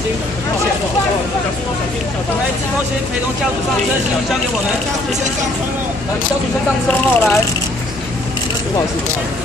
小心哦小心。小心小心。来志波先陪同家属上车信交给我们家属先上车来小主先上车后来小心。啊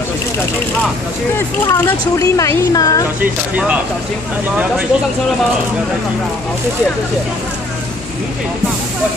小心小心。对富航的处理满意吗小心小心。啊小心小心。都上车了吗好谢谢谢谢好大五块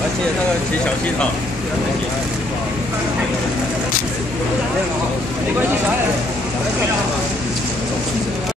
来谢谢大家请小心哈